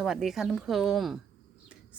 สวัสดีค่ะท่านผู้ชม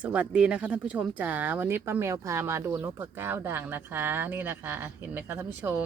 สวัสดีนะคะท่านผู้ชมจ๋า วันนี้ป้าแมวพามาดูนกพเก้าด่างนะคะ นี่นะคะ เห็นไหมคะท่านผู้ชม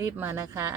รีบมานะคะ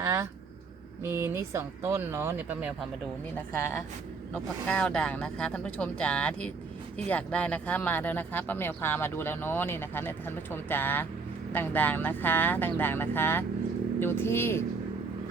มีนี่สองต้นเนาะเนี่ยป้าแมวพามาดูนี่นะคะ นกพเก้าด่างนะคะท่านผู้ชมจ๋าที่ที่อยากได้นะคะ มาแล้วนะคะป้าแมวพามาดูแล้วเนาะนี่นะคะเนี่ยท่านผู้ชมจ๋าด่างๆนะคะ ด่างๆนะคะ อยู่ที่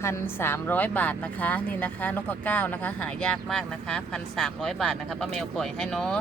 พันสามร้อยบาทนะคะ นี่นะคะนพเก้านะคะ หายากมากนะคะพันสามร้อยบาทนะคะป้าแมวปล่อยให้เนาะ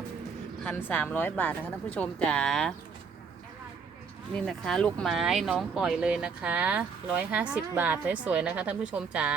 พันสามร้อยบาทนะคะท่านผู้ชมจ๋านี่นะคะ ลูกไม้น้องปล่อยเลยนะคะร้อยห้าสิบบาทสวยๆนะคะท่านผู้ชมจ๋า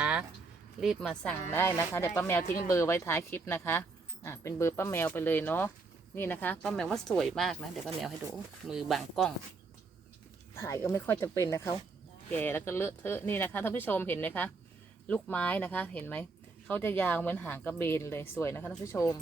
รีบมาสั่งได้นะคะเดี๋ยวป้าแมวทิ้งเบอร์ไว้ท้ายคลิปนะคะอะเป็นเบอร์ป้าแมวไปเลยเนาะนี่นะคะป้าแมวว่าสวยมากนะเดี๋ยวป้าแมวให้ดูมือบังกล้อง ถ่ายก็ไม่ค่อยจะเป็นนะคะ แก่แล้วก็เลอะเทอะนี่นะคะท่านผู้ชมเห็นไหมคะลูกไม้นะคะ เห็นไหมเขาจะยาวเหมือนหางกระเบนเลยสวยนะคะท่านผู้ชม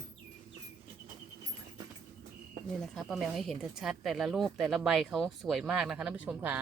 นี่นะคะป้าแมวให้เห็นชัดๆแต่ละรูปแต่ละใบเขาสวยมากนะคะท่านผู้ชมค่ะ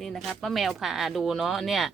นี่นะคะป้าแมวพาดูเนาะเนี่ย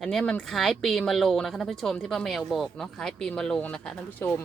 อันนี้มันคล้ายปีมะโรงนะคะท่านผู้ชมที่ป้าแมวบอกเนาะคล้ายปีมะโรงนะคะท่านผู้ชม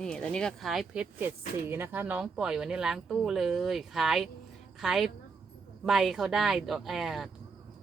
นี่แล้วนี่ก็คล้ายเพชรเจ็ดสีนะคะ น้องปล่อยวันนี้ล้างตู้เลยคล้ายคล้าย ใบเขาได้ดอกแอ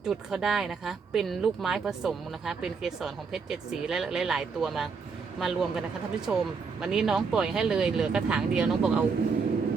จุดเขาได้นะคะ เป็นลูกไม้ผสมนะคะ เป็นเกสรของเพชรเจ็ดสีและหลาย ๆ ตัวมามารวมกันนะคะท่านผู้ชม วันนี้น้องปล่อยให้เลยเหลือกระถางเดียวน้องบอกเอา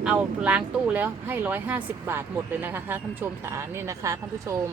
เอาล้างตู้แล้วให้ร้อยห้าสิบบาทหมดเลยนะคะท่านผู้ชมขานี่นะคะท่านผู้ชม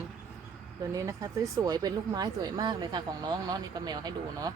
ตัวนี้นะคะสวยๆเป็นลูกไม้สวยมากเลยค่ะของน้องเนาะนี่ป้าแมวให้ดูเนาะ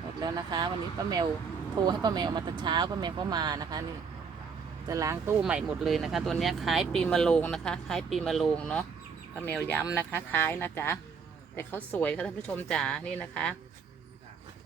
หมดแล้วนะคะ วันนี้ป้าแมวโทรให้ป้าแมวมาแต่เช้าป้าแมวก็มานะคะนี่ จะล้างตู้ใหม่หมดเลยนะคะ ตัวนี้คล้ายปีมะโรงนะคะ คล้ายปีมะโรงเนาะป้าแมวย้ำนะคะ คล้ายนะจ๊ะแต่เขาสวยค่ะท่านผู้ชมจ๋านี่นะคะ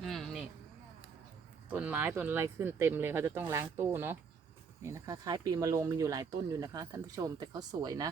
อืมนี่ต้นไม้ต้นอะไรขึ้นเต็มเลยเขาจะต้องล้างตู้เนาะนี่นะคะ คล้ายปีมะโรงมีอยู่หลายต้นอยู่นะคะ ท่านผู้ชมแต่เขาสวยนะ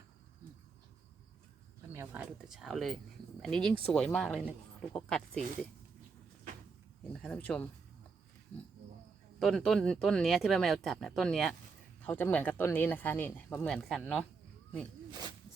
ป้าแมวพายดูแต่เช้าเลย อันนี้ยิ่งสวยมากเลยนี่ยดูเขากัดสีสิเห็นไหมคะท่านผู้ชมอืมต้นต้นต้นเนี้ยที่ป้าแมวจับเนี่ยต้นเนี้ย เขาจะเหมือนกับต้นนี้นะคะ นี่มาเหมือนกันเนาะนี่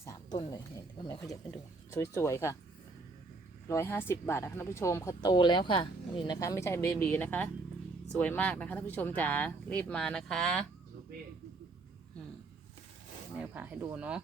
สามต้นเลยนี่ต้นไหนเขาอยากไปดู สวยๆค่ะร้อยห้าสิบบาทนะคะท่านผู้ชมเขาโตแล้วค่ะ นี่นะคะ ไม่ใช่เบบีนะคะ สวยมากนะคะท่านผู้ชมจ๋ารีบมานะคะอืมแม่าให้ดูเนาะ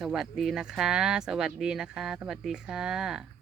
สวัสดีนะคะ สวัสดีนะคะ สวัสดีค่ะ